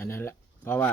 อันนั้นแหละเพราะว่า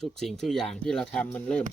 ทุกสิ่งทุกอย่างที่เราทำมันเริ่ม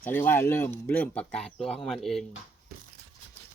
เขาเรียกว่าเริ่มเริ่มประกาศตัวของมันเอง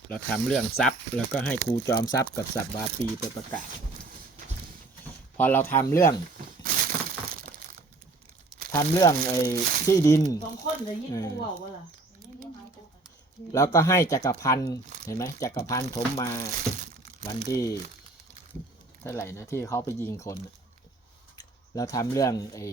เราทำเรื่องทรัพย์ แล้วก็ให้ครูจอมทรัพย์กับสับวาปีไปประกาศ พอเราทำเรื่องทำเรื่องไอ้ที่ดินสองคนเลยยิ่งกูเว่าว่าล่ะแล้วก็ให้จักรพันธ์เห็นไหมจักรพันธ์ผมมาวันที่เท่าไหร่นะที่เขาไปยิงคนน่ะ เราทำเรื่องไอ้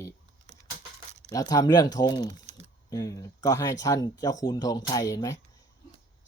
เราทำเรื่องธงอืมก็ให้ท่านเจ้าคุณธงชัยเห็นไหม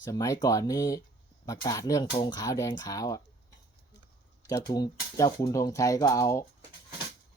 สมัยก่อนนี่ประกาศเรื่องธงขาวแดงขาวอะเจ้าทุงเจ้าคุณธงชัยก็เอา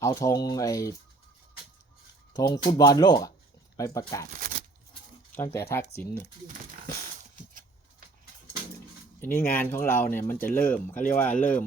เอาธงไอ้ธงฟุตบอลโลกอะไปประกาศ ตั้งแต่ทักษิณเนี่ยทีนี้งานของเราเนี่ยมันจะเริ่มเขาเรียกว่าเริ่ม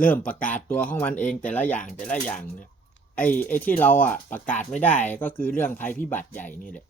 เริ่มประกาศตัวของมันเองแต่ละอย่างแต่ละอย่างเนี่ยไอ้ไอ้ที่เราอะประกาศไม่ได้ก็คือเรื่องภัยพิบัติใหญ่นี่แหละ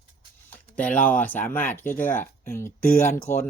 แต่เราอะสามารถก็จะเอ่อเตือนคน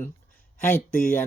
ให้เตือน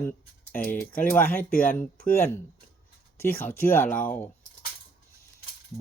ไอ้เขาเรียกว่าให้เตือนเพื่อนที่เขาเชื่อเรา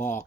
บอก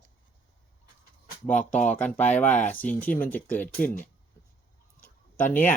บอกต่อกันไปว่าสิ่งที่มันจะเกิดขึ้นเนี่ย ตอนเนี้ย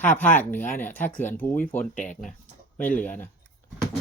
ถ้าภาคเหนือเนี่ย ถ้าเขื่อนภูมิพลแตกนะ ไม่เหลือนะ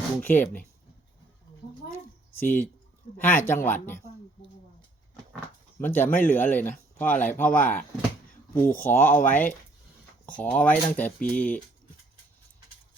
กรุงเทพเนี่ย สี่ห้าจังหวัดเนี่ย มันจะไม่เหลือเลยนะ เพราะอะไรเพราะว่าปู่ขอเอาไว้ ขอไว้ตั้งแต่ปี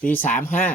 ปีสามห้า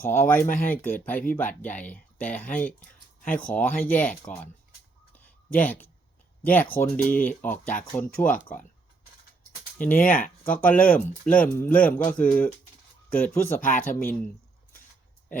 ขอไว้ไม่ให้เกิดภัยพิบัติใหญ่ แต่ให้ให้ขอให้แยกก่อน แยกแยกคนดีออกจากคนชั่วก่อน ทีนี้ก็ก็เริ่มเริ่มเริ่มก็คือเกิดพฤษภาธมินไอ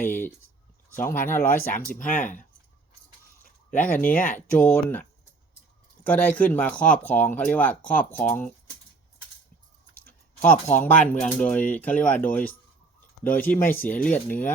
สองพันห้าร้อยสามสิบห้าและคันนี้โจรก็ได้ขึ้นมาครอบครองเขาเรียกว่าครอบครอง ครอบครองบ้านเมืองโดยเขาเรียกว่าโดยโดยที่ไม่เสียเลือดเนื้อ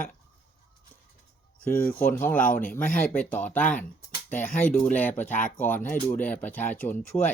คือคนของเราเนี่ยไม่ให้ไปต่อต้าน แต่ให้ดูแลประชากรให้ดูแลประชาชนช่วย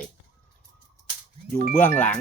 อยู่เบื้องหลัง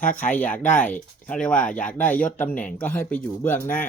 ถ้าใครอยากได้เขาเรียกว่าอยากได้ยศตำแหน่งก็ให้ไปอยู่เบื้องหน้า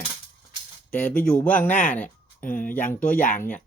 แต่ไปอยู่เบื้องหน้าเนี่ยเอออย่างตัวอย่างเนี่ย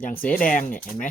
อย่างเสแดงเนี่ยเห็นไหม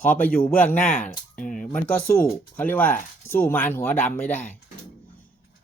พอไปอยู่เบื้องหน้าเออมันก็สู้เขาเรียกว่า สู้มารหัวดำไม่ได้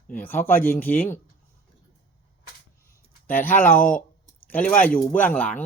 เออเขาก็ยิงทิ้ง แต่ถ้าเราเขาเรียกว่าอยู่เบื้องหลัง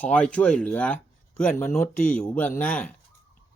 คอยช่วยเหลือเพื่อนมนุษย์ที่อยู่เบื้องหน้า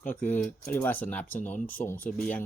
ก็คือเขาเรียกว่าสนับสนุนส่งเสบียง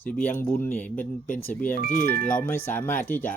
เสบียงบุญเนี่ยเป็นเป็นเสบียงที่เราไม่สามารถที่จะ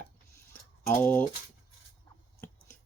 เอา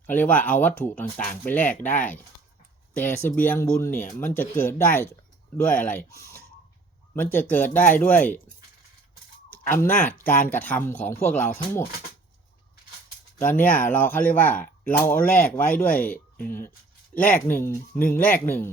เขาเรียกว่าเอาวัตถุต่างๆ ไปแลกได้ แต่เสบียงบุญเนี่ยมันจะเกิดได้ด้วยอะไร มันจะเกิดได้ด้วยอำนาจการกระทำของพวกเราทั้งหมด ตอนเนี้ยเราเขาเรียกว่า เราเอาแลกไว้ด้วยแลกหนึ่งหนึ่งแลกหนึ่ง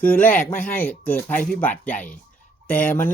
คือแรกไม่ให้เกิดภัยพิบัติใหญ่ แต่มัน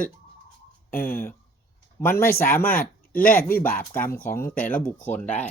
เออมันไม่สามารถแลกวิบากกรรมของแต่ละบุคคลได้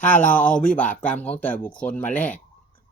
ถ้าเราเอาวิบากกรรมของแต่บุคคลมาแลก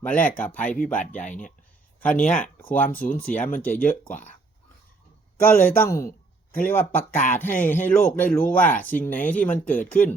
มาแลกกับภัยพิบัติใหญ่เนี่ยคราวเนี้ความสูญเสียมันจะเยอะกว่า ก็เลยต้องเขาเรียกว่าประกาศให้ให้โลกได้รู้ว่า สิ่งไหนที่มันเกิดขึ้น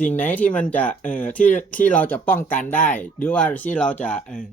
สิ่งไหนที่มันจะเออที่ที่เราจะป้องกันได้ หรือว่าที่เราจะเออ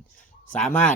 สามารถ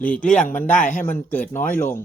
หลีกเลี่ยงมันได้ให้มันเกิดน้อยลง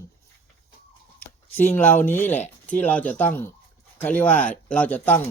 สิ่งเหล่านี้แหละที่เราจะต้องเขาเรียกว่าเราจะต้อง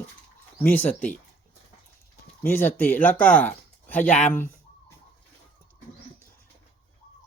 มีสติ มีสติแล้วก็พยายาม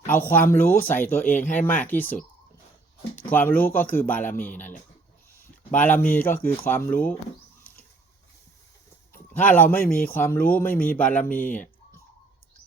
เอาความรู้ใส่ตัวเองให้มากที่สุด ความรู้ก็คือบารมีนั่นแหละ บารมีก็คือความรู้ ถ้าเราไม่มีความรู้ไม่มีบารมี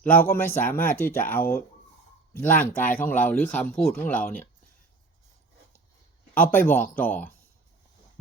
เราก็ไม่สามารถที่จะเอาร่างกายของเราหรือคำพูดของเราเนี่ย เอาไปบอกต่อ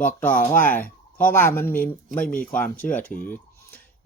บอกต่อว่า เพราะว่ามันมีไม่มีความเชื่อถือ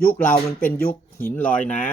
ยุคเรามันเป็นยุคหินลอยน้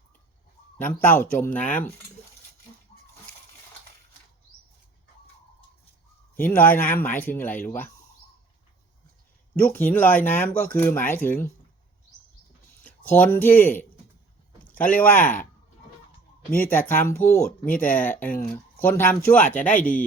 ำน้ำเต้าจมน้ำหินลอยน้ำหมายถึงอะไรรู้ปะยุคหินลอยน้ำก็คือหมายถึง คนที่เขาเรียกว่า มีแต่คำพูด มีแต่คนทำชั่วจะได้ดี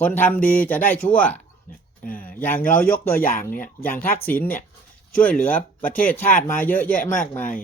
คนทำดีจะได้ชั่ว อย่างเรายกตัวอย่างเนี่ยอย่างทักษิณเนี่ยช่วยเหลือประเทศชาติมาเยอะแยะมากมาย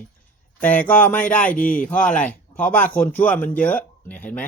แต่ก็ไม่ได้ดีเพราะอะไร เพราะว่าคนชั่วมันเยอะเนี่ยเห็นไหม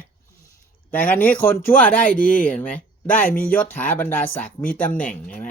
แต่ครั้นี้คนชั่วได้ดีเห็นไหมได้มียศถาบรรดาศักดิ์มีตำแหน่งเห็นไหม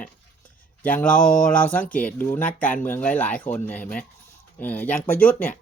อย่างเราเราสังเกตดูนักการเมืองหลาย ๆ คนเนี่ยเห็นไหมเอออย่างประยุทธ์เนี่ย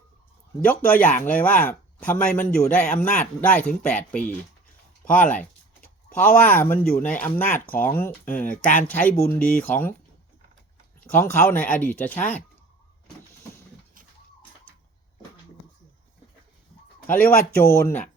ยกตัวอย่างเลยว่าทำไมมันอยู่ได้อำนาจได้ถึง 8 ปี เพราะอะไร เพราะว่ามันอยู่ในอำนาจของออการใช้บุญดีของของเขาในอดีตชาติเขาเรียกว่าโจรน่ะ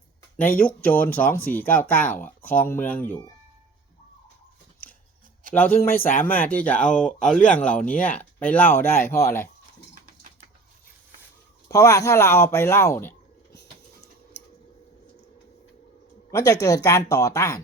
ในยุคโจรสองสี่เก้าเก้าอะครองเมืองอยู่ เราถึงไม่สามารถที่จะเอาเอาเรื่องเหล่านี้ไปเล่าได้เพราะอะไร เพราะว่าถ้าเราเอาไปเล่าเนี่ย มันจะเกิดการต่อต้าน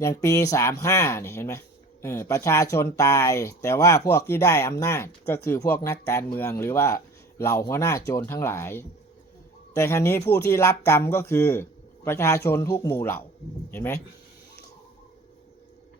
อย่างปีสามห้าเนี่ยเห็นไหมเออประชาชนตายแต่ว่าพวกที่ได้อำนาจก็คือพวกนักการเมืองหรือว่าเหล่าหัวหน้าโจรทั้งหลาย แต่ครั้นี้ผู้ที่รับกรรมก็คือประชาชนทุกหมู่เหล่าเห็นไหม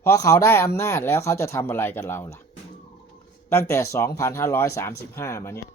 พอเขาได้อำนาจแล้วเขาจะทำอะไรกับเราล่ะ ตั้งแต่ 2,535 มาเนี่ย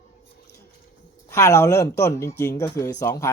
ถ้าเราเริ่มต้นจริงๆก็คือ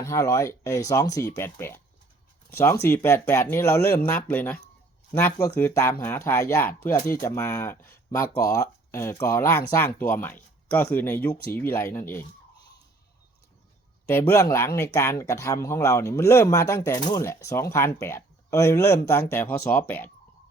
2,500เอ้ย2488 2488 นี้เราเริ่มนับเลยนะ นับก็คือตามหาทายาทเพื่อที่จะมามาก่อเอ่อก่อร่างสร้างตัวใหม่ ก็คือในยุคศรีวิไลนั่นเอง แต่เบื้องหลังในการกระทำของเราเนี่ยมันเริ่มมาตั้งแต่นู่นแหละ 2008 เอ้ยเริ่มตั้งแต่พศ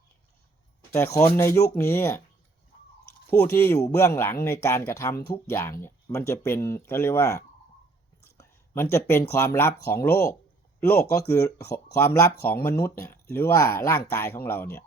8 แต่คนในยุคนี้ผู้ที่อยู่เบื้องหลังในการกระทำทุกอย่างเนี่ยมันจะเป็นก็เรียกว่า มันจะเป็นความลับของโลก โลกก็คือความลับของมนุษย์เนี่ยหรือว่าร่างกายของเราเนี่ย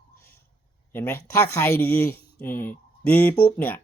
เห็นไหมถ้าใครดีดีปุ๊บเนี่ย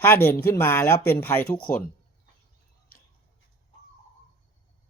ถ้าเด่นขึ้นมาแล้วเป็นภัยทุกคน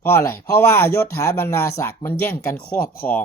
เพราะอะไร เพราะว่ายศถาบรรดาศักดิ์มันแย่งกันครอบครอง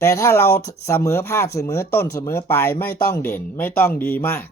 แต่ถ้าเราเสมอภาพเสมอต้นเสมอปลายไม่ต้องเด่นไม่ต้องดีมาก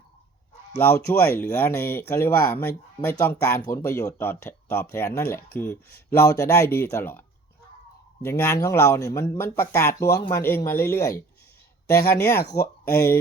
เราช่วยเหลือในเขาเรียกว่าไม่ไม่ต้องการผลประโยชน์ตอบตอบแทนนั่นแหละ คือเราจะได้ดีตลอด อย่างงานของเราเนี่ยมันมันประกาศตัวของมันเองมาเรื่อยๆ แต่ครั้นี้ยเออ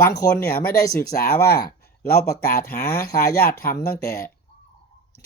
บางคนเนี่ยไม่ได้ศึกษาว่าเราประกาศหาทายาทธรรมตั้งแต่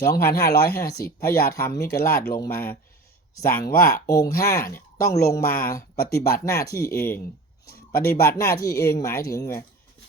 2,550 พระยาธรรมมิกราชลงมา สั่งว่าองค์ห้าเนี่ยต้องลงมาปฏิบัติหน้าที่เอง ปฏิบัติหน้าที่เองหมายถึงไง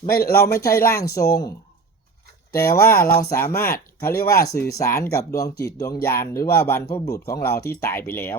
ไม่เราไม่ใช่ร่างทรง แต่ว่าเราสามารถเขาเรียกว่าสื่อสารกับดวงจิตดวงญาณหรือว่าบรรพบุรุษของเราที่ตายไปแล้ว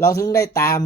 เราถึงได้ตาม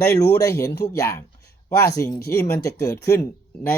ได้รู้ได้เห็นทุกอย่าง ว่าสิ่งที่มันจะเกิดขึ้นใน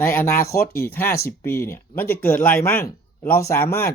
ในอนาคตอีก 50 ปีเนี่ยมันจะเกิดอะไรมั่ง เราสามารถ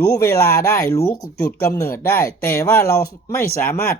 รู้เวลาได้รู้จุดกำเนิดได้ แต่ว่าเราไม่สามารถ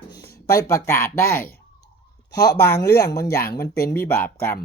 ไปประกาศได้ เพราะบางเรื่องบางอย่างมันเป็นวิบากกรรม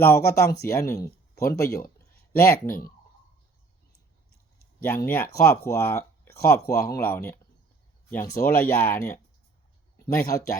เราก็ต้องเสียหนึ่งผลประโยชน์แลกหนึ่งอย่างเนี้ยครอบครัวครอบครัวของเราเนี่ยอย่างโสระยาเนี่ยไม่เข้าใจ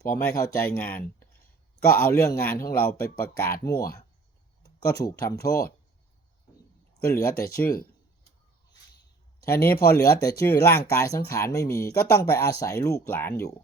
พอไม่เข้าใจงาน ก็เอาเรื่องงานของเราไปประกาศมั่ว ก็ถูกทำโทษ ก็เหลือแต่ชื่อทีนี้พอเหลือแต่ชื่อร่างกายสังขารไม่มี ก็ต้องไปอาศัยลูกหลานอยู่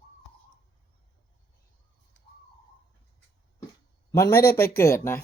มันไม่ได้ไปเกิดนะ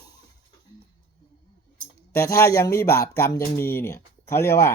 แต่ถ้ายังมีบาปกรรมยังมีเนี่ยเขาเรียกว่า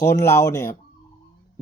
คนเราเนี่ย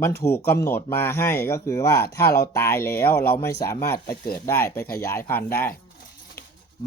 มันถูกกำหนดมาให้ก็คือว่าถ้าเราตายแล้วเราไม่สามารถไปเกิดได้ไปขยายพันธุ์ได้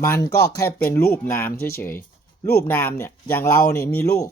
มันก็แค่เป็นรูปนามเฉยๆรูปนามเนี่ยอย่างเราเนี่ยมีลูก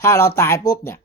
ถ้าเราตายปุ๊บเนี่ย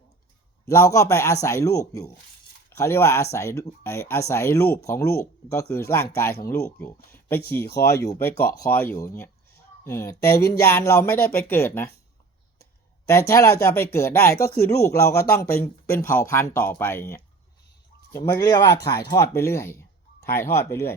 เราก็ไปอาศัยลูกอยู่ เขาเรียกว่าอาศัยออาศัยรูปของลูกก็คือร่างกายของลูกอยู่ ไปขี่คออยู่ไปเกาะคออยู่อย่างเงี้ยเออแต่วิญญาณเราไม่ได้ไปเกิดนะ แต่ถ้าเราจะไปเกิดได้ก็คือลูกเราก็ต้องเป็นเป็นเผ่าพันธุ์ต่อไปเงี้ยมันเรียกว่าถ่ายทอดไปเรื่อย ถ่ายทอดไปเรื่อย